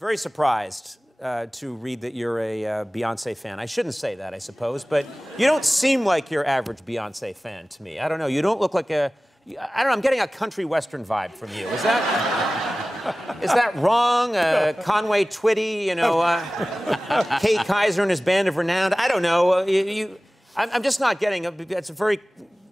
Very surprised uh, to read that you're a uh, Beyonce fan. I shouldn't say that, I suppose, but you don't seem like your average Beyonce fan to me. I don't know. You don't look like a. I don't know. I'm getting a country western vibe from you. Is that is that wrong? Uh, Conway Twitty, you know, uh, Kay Kyser and his band of renown. I don't know. Uh, you, you I'm, I'm, just not getting. It. It's a very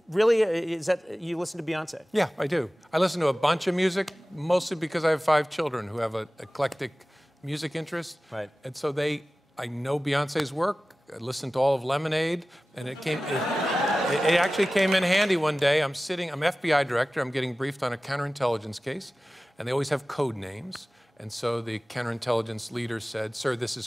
really uh, is that you listen to Beyonce? Yeah, I do. I listen to a bunch of music, mostly because I have five children who have an eclectic music interest. Right. And so they, I know Beyonce's work. I listened to all of Lemonade, and it came. It, it, actually came in handy one day. I'm sitting. I'm FBI director. I'm getting briefed on a counterintelligence case, and they always have code names. And so the counterintelligence leader said, "Sir, this is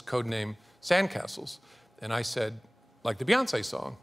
code name Sandcastles," and I said, "Like the Beyonce song."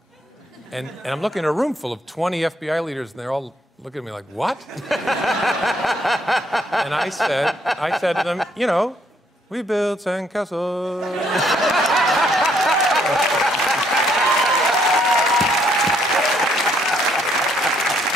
And, and I'm looking at a room full of 20 FBI leaders, and they're all looking at me like, "What?" and I said, I said to them, "You know, we built sandcastles.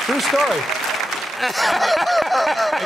True story.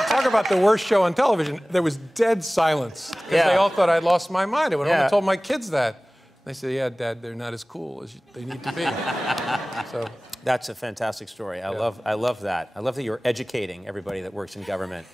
talk about the worst show on television. There was dead silence because yeah. they all thought I'd lost my mind. I went home and told my kids that. They said, "Yeah, Dad, they're not as cool as they need to be." so that's a fantastic story. I yeah. love, I love that. I love that you're educating everybody that works in government.